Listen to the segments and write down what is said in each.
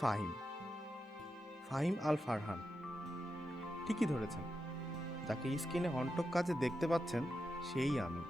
ফাহিম। ফাহিম আল ফারহান ঠিকই ধরেছেন। যাকে স্ক্রিনে হন্টক কাজে দেখতে পাচ্ছেন, সেই আমি।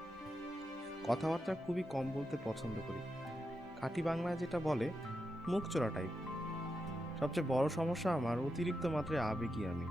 কথাবার্তা খুবই কম বলতে পছন্দ করি। খাঁটি বাংলায় যেটা বলে, মুখ চোরা টাইপ সবচেয়ে বড় সমস্যা আমার অতিরিক্ত মাত্রায় আবেগী আমি।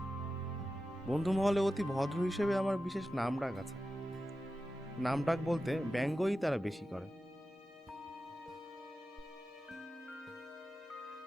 বন্ধু মহলে অতি ভদ্র হিসেবে আমার বিশেষ নাম ডাক আছে। নাম ডাক বলতে ব্যঙ্গই তারা বেশি করে।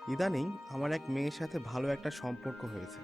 ইদানিং আমার এক মেয়ের সাথে ভালো একটা সম্পর্ক হয়েছে।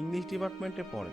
ইংলিশ ডিপার্টমেন্টে পড়ে।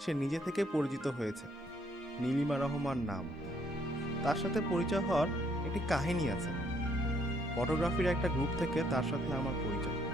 সে নিজে থেকে পরিচিত হয়েছে। নীলিমা রহমান নাম। তার সাথে পরিচয় হওয়ার একটি কাহিনী আছে। ফটোগ্রাফির একটা গ্রুপ থেকে তার সাথে আমার পরিচয়।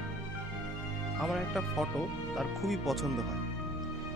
আমার একটা ফটো তার খুবই পছন্দ হয়।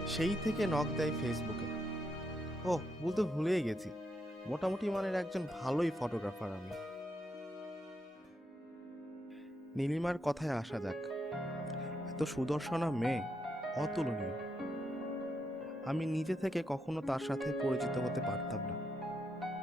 সেই থেকে নখ দেয় ফেসবুকে। ও বলতে ভুলেই গেছি। মোটামুটি মানের একজন ভালোই ফটোগ্রাফার আমি। নীলিমার কথায় আসা যাক। এত সুদর্শনা মেয়ে, অতুলনীয়। আমি নিজে থেকে কখনো তার সাথে পরিচিত হতে পারতাম না।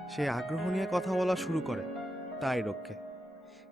সে আগ্রহ নিয়ে কথা বলা শুরু করে, তাই রক্ষে।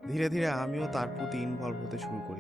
ধীরে ধীরে আমিও তার প্রতি ইনভলভ হতে শুরু করি।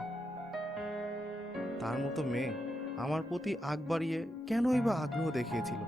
তার মতো মেয়ে আমার প্রতি আগ বাড়িয়ে কেনই বা আগ্রহ দেখিয়েছিল?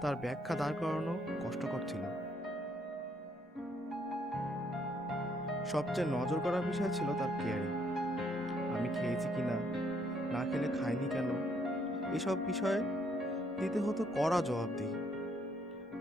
তার ব্যাখ্যা দাঁড় করানো কষ্টকর ছিল। সবচেয়ে নজর করার বিষয় ছিল তার কেয়ারিং আমি খেয়েছি কি না না খেলে খাইনি কেন? এসব বিষয়ে দিতে হতো কড়া জবাব দিই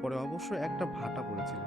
পরে অবশ্য একটা ভাটা পড়েছিল,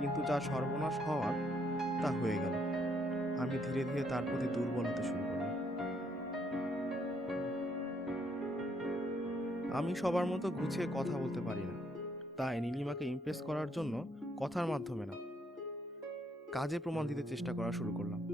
কিন্তু যা সর্বনাশ হওয়ার তা হয়ে গেল। আমি ধীরে ধীরে তার প্রতি দুর্বল হতে শুরু করলাম। আমি সবার মতো গুছিয়ে কথা বলতে পারি না। তাই নীলিমাকে ইমপ্রেস করার জন্য কথার মাধ্যমে না। কাজে প্রমাণ দিতে চেষ্টা করা শুরু করলাম।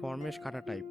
ফরমেশ খাটা টাইপ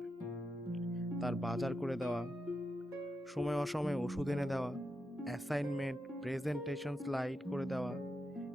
তার বাজার করে দেওয়া, সময় অসময়ে ওষুধ এনে দেওয়া অ্যাসাইনমেন্ট প্রেজেন্টেশন স্লাইড করে দেওয়া,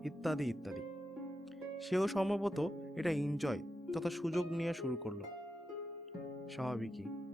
ইত্যাদি ইত্যাদি। সেও সম্ভবত এটা এনজয় তথা সুযোগ নিয়ে শুরু করল। স্বাভাবিকই।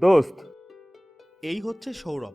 দোস্ত। এই হচ্ছে সৌরভ।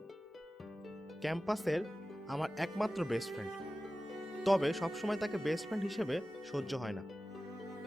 ক্যাম্পাসের আমার একমাত্র বেস্ট ফ্রেন্ড তবে সবসময় তাকে বেস্ট ফ্রেন্ড হিসেবে সহ্য হয় না।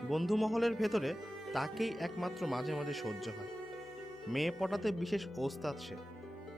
বন্ধু মহলের ভেতরে তাকেই একমাত্র মাঝে মাঝে সহ্য হয়। মেয়ে পটাতে বিশেষ ওস্তাদ সে।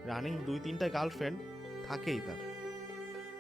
রানিং দুই তিনটা গার্লফ্রেন্ড থাকেই তার।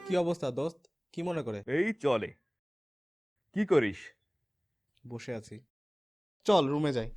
কি অবস্থা দোস্ত? কি মনে করে? এই চলে। কি করিস? বসে আছি। চল রুমে যাই।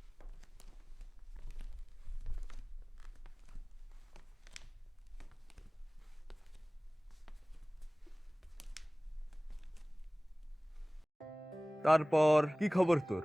তারপর কি খবর তোর?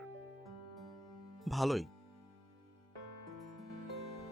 ভালোই।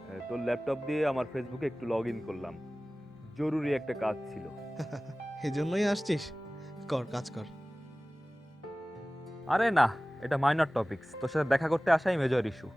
এ, তোর ল্যাপটপ দিয়ে আমার ফেসবুকে একটু লগ ইন করলাম। জরুরি একটা কাজ ছিল। এজন্যই আসছিস? কর কাজ কর। আরে না এটা মাইনর টপিকস তোর সাথে দেখা করতে আসাই মেজর ইস্যু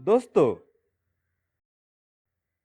দোস্ত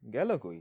গেল কই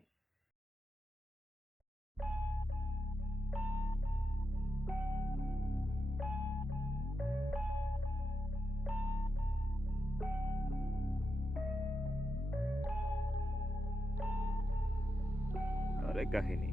আরে কাহিনী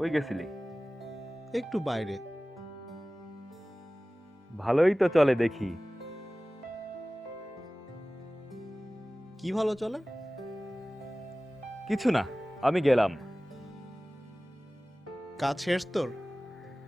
কই গেছিলি? একটু বাইরে। ভালোই তো চলে দেখি। কি ভালো চলে? কিছু না আমি গেলাম। কাজ শেষ তোর?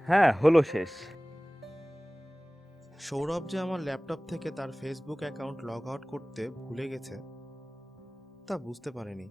হ্যাঁ হলো শেষ। সৌরভ যে আমার ল্যাপটপ থেকে তার ফেসবুক অ্যাকাউন্ট লগ আউট করতে ভুলে গেছে তা বুঝতে পারেনি।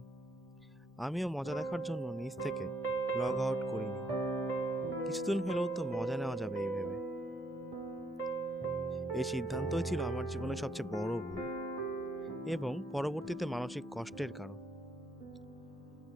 আমিও মজা দেখার জন্য নিজ থেকে লগ আউট করিনি। কিছুদিন হলেও তো মজা নেওয়া যাবে এই ভেবে। এই সিদ্ধান্তই ছিল আমার জীবনের সবচেয়ে বড় ভুল এবং পরবর্তীতে মানসিক কষ্টের কারণ।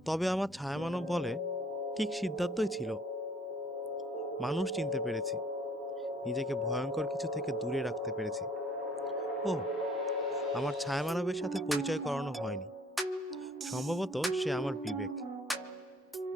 তবে আমার ছায়ামানব বলে ঠিক সিদ্ধান্তই ছিল। মানুষ চিনতে পেরেছি, নিজেকে ভয়ঙ্কর কিছু থেকে দূরে রাখতে পেরেছি। ও, আমার ছায়ামানবের সাথে পরিচয় করানো হয়নি। সম্ভবত সে আমার বিবেক।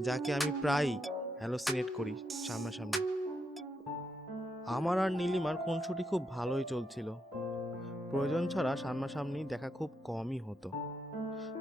যাকে আমি প্রায়ই হ্যালোসিনেট করি সামনাসামনি। আমার আর নীলিমার খুনসুটি খুব ভালোই চলছিল। প্রয়োজন ছাড়া সামনাসামনি দেখা খুব কমই হতো।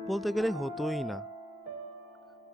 বলতে গেলে হতোই না।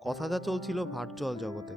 কথা যা চলছিল ভার্চুয়াল জগতে।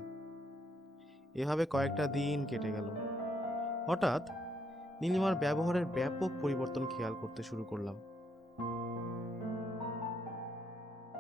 এভাবে কয়েকটা দিন কেটে গেল। হঠাৎ নীলিমার ব্যবহারের ব্যাপক পরিবর্তন খেয়াল করতে শুরু করলাম।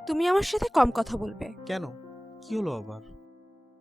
তুমি আমার সাথে কম কথা বলবে। কেন? কি হলো আবার?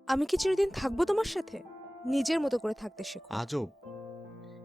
আমি কি চিরদিন থাকব তোমার সাথে? নিজের মতো করে থাকতে শেখো। আজব।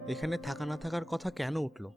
এখানে থাকা না থাকার কথা কেন উঠল?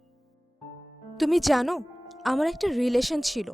তুমি জানো আমার একটা রিলেশন ছিল।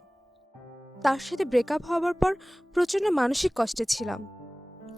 তার সাথে ব্রেকআপ হওয়ার পর প্রচণ্ড মানসিক কষ্টে ছিলাম।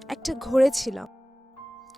একটা ঘোরে ছিলাম।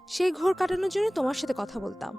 সেই ঘোর কাটানোর জন্য তোমার সাথে কথা বলতাম।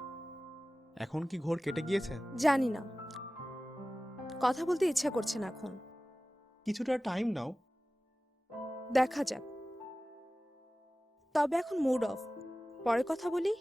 এখন কি ঘোর কেটে গিয়েছে? জানি না। কথা বলতে ইচ্ছা করছে না এখন। কিছুটা টাইম নাও। দেখা যাক। তবে এখন মুড অফ পরে কথা বলি।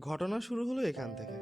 ঘটনা শুরু হলো এখান থেকে।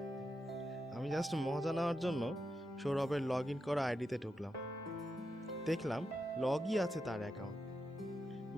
আমি জাস্ট মজা নেওয়ার জন্য সৌরভের লগ ইন করা আইডিতে ঢুকলাম। দেখলাম লগই আছে তার অ্যাকাউন্ট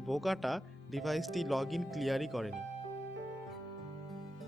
বোকাটা ডিভাইসটি লগ ইন ক্লিয়ারই করেনি।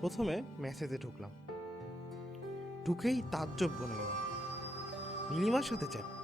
প্রথমে মেসেজে ঢুকলাম। ঢুকেই তাজ্জব বনে গেলাম। নীলিমার সাথে চ্যাট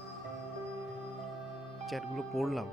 চ্যাটগুলো পড়লাম।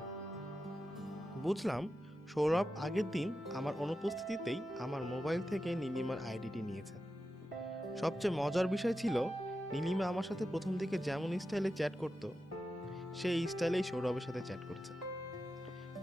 বুঝলাম, সৌরভ আগের দিন আমার অনুপস্থিতিতেই আমার মোবাইল থেকে নীলিমার আইডিটি নিয়েছে। সবচেয়ে মজার বিষয় ছিল, নীলিমা আমার সাথে প্রথম দিকে যেমন স্টাইলে চ্যাট করত, সেই স্টাইলেই সৌরভের সাথে চ্যাট করছে।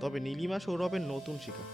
তবে নীলিমা সৌরভের নতুন শিকার,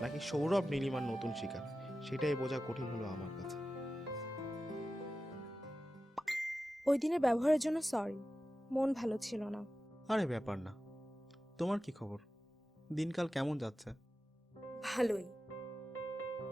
নাকি সৌরভ নীলিমার নতুন শিকার, সেটাই বোঝা কঠিন হলো আমার কাছে। ওই দিনের ব্যবহারের জন্য সরি মন ভালো ছিল না। আরে ব্যাপার না। তোমার কি খবর? দিনকাল কেমন যাচ্ছে? ভালোই।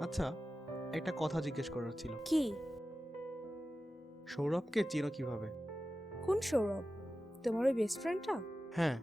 আচ্ছা একটা কথা জিজ্ঞেস করার ছিল। কি? সৌরভকে চিনো কীভাবে? কোন সৌরভ? তোমার ওই বেস্ট ফ্রেন্ডটা হ্যাঁ।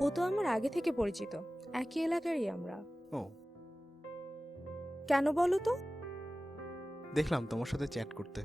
ও তো আমার আগে থেকে পরিচিত। একই এলাকারই আমরা। ও। কেন বলো তো? দেখলাম তোমার সাথে চ্যাট করতে।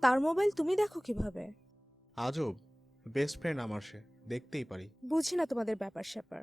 তার মোবাইল তুমি দেখো কীভাবে? আজব বেস্ট ফ্রেন্ড আমার সে দেখতেই পারি। বুঝি না তোমাদের ব্যাপার স্যাপার।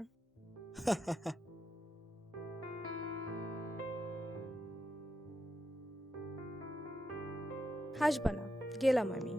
হাসবা না গেলাম আমি।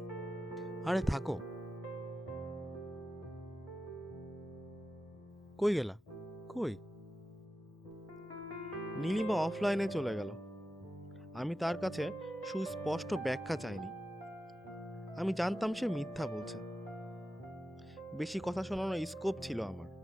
আরে থাকো। কই গেলা? কই? নীলিমা অফলাইনে চলে গেল। আমি তার কাছে সুস্পষ্ট ব্যাখ্যা চাইনি। আমি জানতাম সে মিথ্যা বলছে। বেশি কথা শোনানোর স্কোপ ছিল আমার।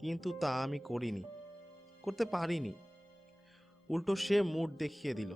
কিন্তু তা আমি করিনি, করতে পারিনি। উল্টো সে মুড দেখিয়ে দিল।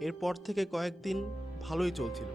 এরপর থেকে কয়েকদিন ভালোই চলছিল।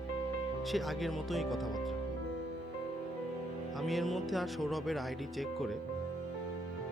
সে আগের মতোই কথাবার্তা। আমি এর মধ্যে আর সৌরভের আইডি চেক করে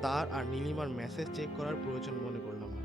তার আর নীলিমার মেসেজ চেক করার প্রয়োজন মনে করলাম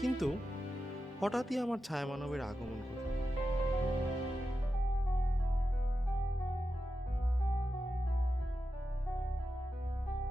কিন্তু হঠাৎই আমার ছায়ামানবের আগমন করল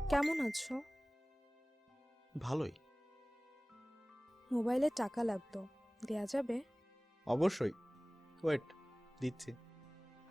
কেমন আছো? ভালোই। মোবাইলে টাকা লাগতো দেয়া যাবে? অবশ্যই। ওয়েট দিচ্ছি।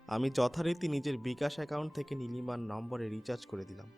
আমি যথারীতি নিজের বিকাশ অ্যাকাউন্ট থেকে নীলিমার নম্বরে রিচার্জ করে দিলাম।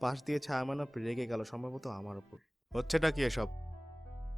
পাশ দিয়ে ছায়ামানব রেগে গেল সম্ভবত আমার ওপর। হচ্ছেটা কি এসব?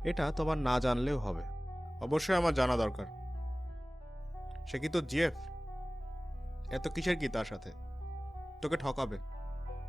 এটা তোমার না জানলেও হবে। অবশ্যই আমার জানা দরকার। সে কি তো জিএফ? এত কিসের কি তার সাথে? তোকে ঠকাবে।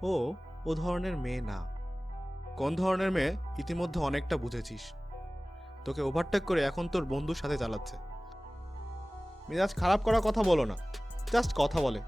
ও ও ধরনের মেয়ে না। কোন ধরনের মেয়ে? ইতিমধ্যে অনেকটা বুঝেছিস। তোকে ওভারটেক করে এখন তোর বন্ধুর সাথে চালাচ্ছে। মেজাজ খারাপ করার কথা বলো না। জাস্ট কথা বলে।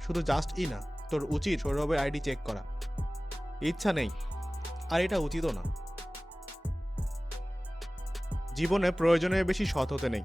শুধু জাস্ট ই না, তোর উচিত সৌরভের আইডি চেক করা। ইচ্ছা নেই। আর এটা উচিতও না। জীবনে প্রয়োজনের বেশি সৎ হতে নেই।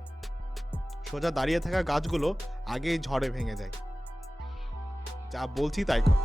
সোজা দাঁড়িয়ে থাকা গাছগুলো আগেই ঝড়ে ভেঙে যায়। যা বলছি তাই কর।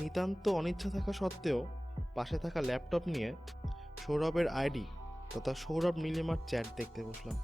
নিতান্ত অনিচ্ছা থাকা সত্ত্বেও পাশে থাকা ল্যাপটপ নিয়ে সৌরভের আইডি তথা সৌরভ নীলিমার চ্যাট দেখতে বসলাম।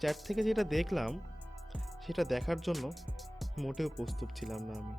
চ্যাট থেকে যেটা দেখলাম, সেটা দেখার জন্য মোটেও প্রস্তুত ছিলাম না আমি।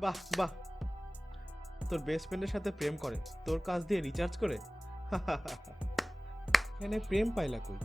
বাহ বাহ। তোর বেস্ট ফ্রেন্ডের সাথে প্রেম করে, তোর কাজ দিয়ে রিচার্জ করে? এখানে প্রেম পাইলা কই?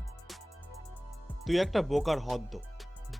তুই একটা বোকার হদ্দ,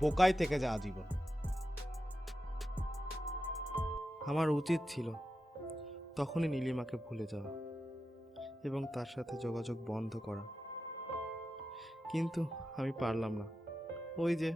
বোকাই থেকে যা আজীবন। আমার উচিত ছিল তখনই নীলিমাকে ভুলে যাওয়া এবং তার সাথে যোগাযোগ বন্ধ করা। কিন্তু আমি পারলাম না। ওই যে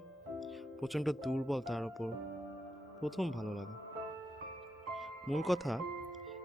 প্রচণ্ড দুর্বল তার ওপর প্রথম ভালো লাগা। মূল কথা,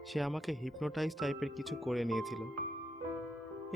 সে আমাকে হিপনোটাইজ টাইপের কিছু করে নিয়েছিল।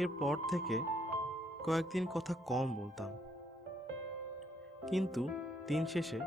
এরপর থেকে কয়েকদিন কথা কম বলতাম। কিন্তু দিন শেষে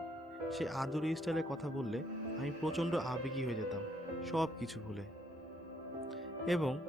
সে আদুরি স্টাইলে কথা বললে আমি প্রচণ্ড আবেগী হয়ে যেতাম, সব কিছু ভুলে। এবং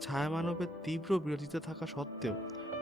ছায়ামানবের তীব্র বিরোধিতা থাকা সত্ত্বেও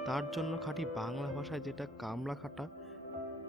তার জন্য খাঁটি বাংলা ভাষায় যেটা কামলা খাটা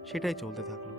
সেটাই চলতে থাকল।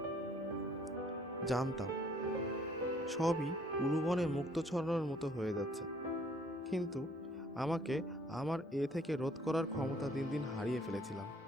জানতাম, সবই উরুবনে মুক্ত ছড়ানোর মতো হয়ে যাচ্ছে। কিন্তু আমাকে আমার এ থেকে রোধ করার ক্ষমতা দিন দিন হারিয়ে ফেলেছিলাম।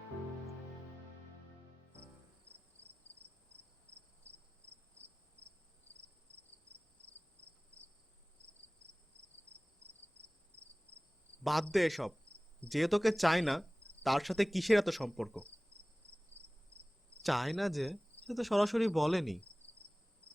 বাদ দে এসব। যে তোকে চায় না, তার সাথে কিসের এত সম্পর্ক? চায় না যে, সে তো সরাসরি বলেনি।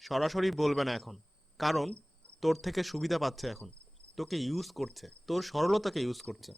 সরাসরি বলবে না এখন, কারণ তোর থেকে সুবিধা পাচ্ছে এখন। তোকে ইউজ করছে, তোর সরলতাকে ইউজ করছে।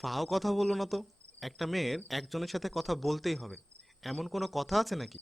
ফাও কথা বলল না তো? একটা মেয়ের একজনের সাথে কথা বলতেই হবে। এমন কোনো কথা আছে নাকি?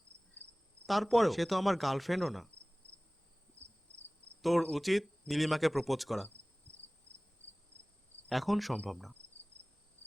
তারপরেও সে তো আমার গার্লফ্রেন্ডও না। তোর উচিত নীলিমাকে প্রপোজ করা। এখন সম্ভব না।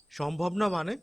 সম্ভব না মানে?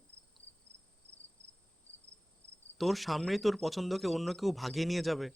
তোর সামনেই তোর পছন্দকে অন্য কেউ ভাগিয়ে নিয়ে যাবে।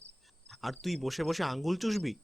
আর তুই বসে বসে আঙ্গুল চুষবি?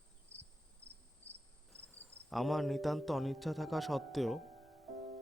আমার নিতান্ত অনিচ্ছা থাকা সত্ত্বেও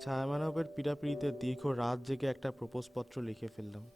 ছায়ামানবের পীড়াপিড়িতে দীর্ঘ রাত জেগে একটা প্রপোজপত্র লিখে ফেললাম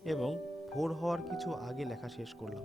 এবং ভোর হওয়ার কিছু আগে লেখা শেষ করলাম।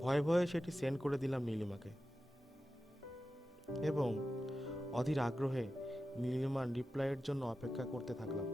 ভয়ে ভয়ে সেটি সেন্ড করে দিলাম নীলিমাকে। এবং অধীর আগ্রহে নীলিমার রিপ্লাইয়ের জন্য অপেক্ষা করতে থাকলাম।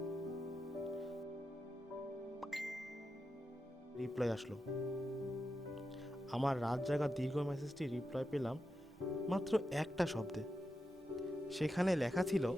রিপ্লাই আসলো। আমার রাত জাগা দীর্ঘ মেসেজটি রিপ্লাই পেলাম মাত্র একটা শব্দে। সেখানে লেখা ছিল,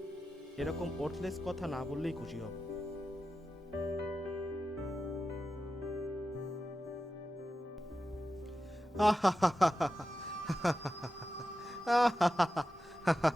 এরকম ওর্থলেস কথা না বললেই খুশি হব।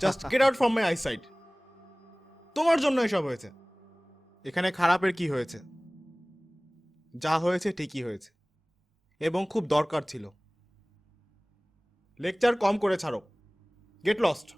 Just get out from my eyesight তোমার জন্য এসব হয়েছে। এখানে খারাপের কি হয়েছে? যা হয়েছে ঠিকই হয়েছে। এবং খুব দরকার ছিল। লেকচার কম করে ছাড়ো। গেট লস্ট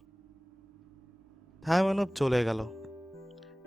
ছায়ামানব চলে গেল।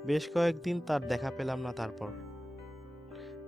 বেশ কয়েকদিন তার দেখা পেলাম না তারপর।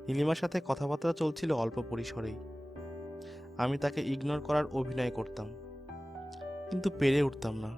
নীলিমার সাথে কথাবার্তা চলছিল অল্প পরিসরেই। আমি তাকে ইগনোর করার অভিনয় করতাম। কিন্তু পেরে উঠতাম না।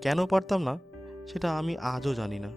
কেন পারতাম না, সেটা আমি আজও জানি না।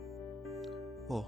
ও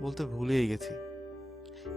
বলতে ভুলেই গেছি।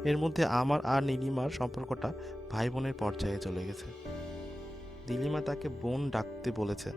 এর মধ্যে আমার আর নীলিমার সম্পর্কটা ভাই বোনের পর্যায়ে চলে গেছে। নীলিমা তাকে বোন ডাকতে বলেছে।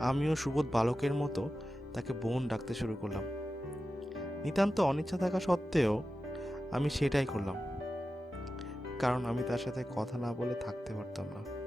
আমিও সুবোধ বালকের মতো তাকে বোন ডাকতে শুরু করলাম। নিতান্ত অনিচ্ছা থাকা সত্ত্বেও আমি সেটাই করলাম। কারণ আমি তার সাথে কথা না বলে থাকতে পারতাম না।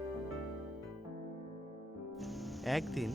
একদিন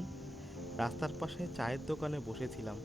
রাস্তার পাশে চায়ের দোকানে বসেছিলাম।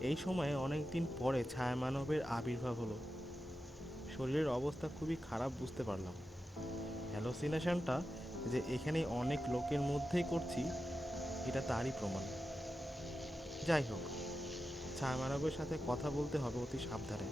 এই সময়ে অনেক দিন পরে ছায়ামানবের আবির্ভাব হলো। শরীরের অবস্থা খুবই খারাপ বুঝতে পারলাম। হ্যালোসিনেশনটা যে এখানে অনেক লোকের মধ্যেই করছি, এটা তারই প্রমাণ। যাই হোক ছায়া মানবের সাথে কথা বলতে হবে অতি সাবধানে,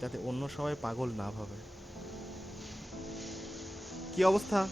যাতে অন্য সবাই পাগল না ভাবে। কি অবস্থা?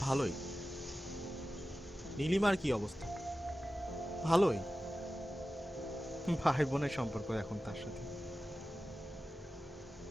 ভালোই। নীলিমার কি অবস্থা? ভালোই? ভাই বোনের সম্পর্ক এখন তার সাথে।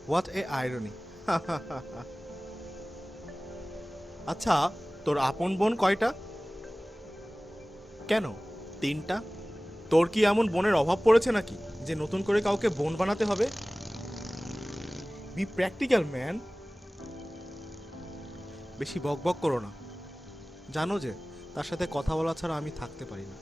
হোয়াট এ আইরনি আচ্ছা তোর আপন বোন কয়টা? কেন? তিনটা? তোর কি এমন বোনের অভাব পড়েছে নাকি, যে নতুন করে কাউকে বোন বানাতে হবে? বি প্র্যাকটিক্যাল ম্যান বেশি বকবক করো না। জানো যে, তার সাথে কথা বলা ছাড়া আমি থাকতে পারি না।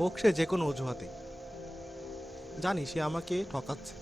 হোক সে যে কোনো অজুহাতে। জানি সে আমাকে ঠকাচ্ছে,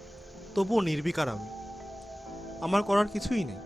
তবুও নির্বিকার আমি। আমার করার কিছুই নেই।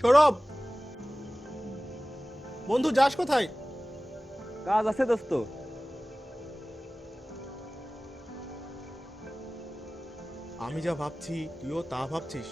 সৌরভ! বন্ধু যাস কোথায়? কাজ আছে দোস্ত। আমি যা ভাবছি তুইও তা ভাবছিস?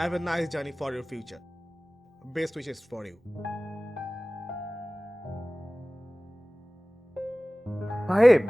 Have a nice journey for your future. Best wishes for you. সাহেব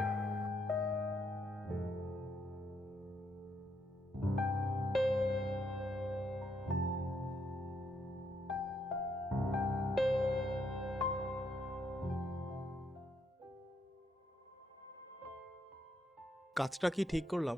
কাজটা কি ঠিক করলাম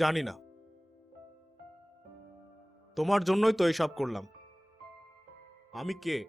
জানি না তোমার জন্যই তো এসব করলাম। আমি কে?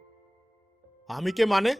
আমি কে মানে?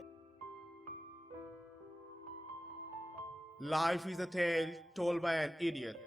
Life is a tale told by an idiot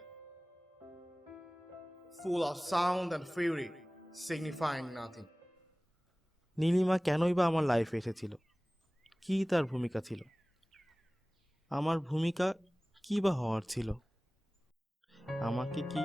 full of sound and fury signifying nothing. Nilima কেনই বা আমার লাইফে এসেছিল? কি তার ভূমিকা ছিল? আমার ভূমিকা কি বা হওয়ার ছিল? আমাকে কি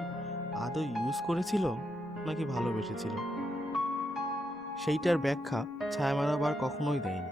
আদৌ ইউজ করেছিল? নাকি ভালোবেসেছিল? সেইটার ব্যাখ্যা ছায়ামারাবার কখনোই দেয়নি।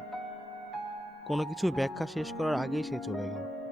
কোনো কিছু ব্যাখ্যা শেষ করার আগেই সে চলে গেল।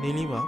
নীলিমা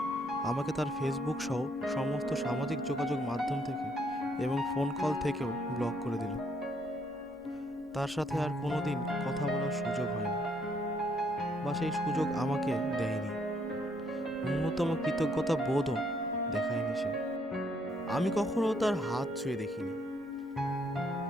আমাকে তার ফেসবুক সহ সমস্ত সামাজিক যোগাযোগ মাধ্যম থেকে এবং ফোন কল থেকেও ব্লক করে দিল। তার সাথে আর কোনোদিন কথা বলার সুযোগ হয়নি বা সেই সুযোগ আমাকে দেয়নি। ন্যূনতম কৃতজ্ঞতা বোধও দেখায়নি সে। আমি কখনো তার হাত ছুঁয়ে দেখিনি,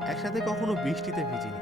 একসাথে কখনো বৃষ্টিতে ভিজিনি।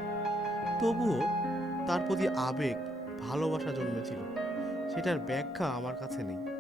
তবুও তার প্রতি আবেগ, ভালোবাসা জন্মেছিল। সেটার ব্যাখ্যা আমার কাছে নেই।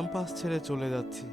ক্যাম্পাস ছেড়ে চলে যাচ্ছি।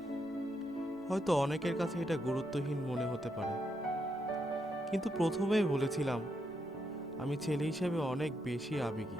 হয়তো অনেকের কাছে এটা গুরুত্বহীন মনে হতে পারে। কিন্তু প্রথমেই বলেছিলাম, আমি ছেলে হিসেবে অনেক বেশি আবেগী,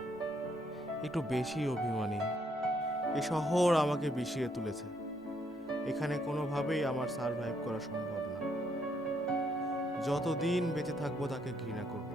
একটু বেশি অভিমানী। এ শহর আমাকে বিষিয়ে তুলেছে। এখানে কোনোভাবেই আমার সারভাইভ করা সম্ভব না। যতদিন বেঁচে থাকব তাকে ঘৃণা করব।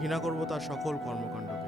ঘৃণা করব তার সকল কর্মকাণ্ডকে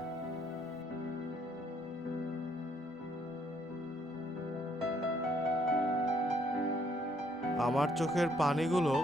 আমার চোখের পানিগুলো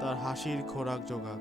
তার হাসির খোরাক জোগাক।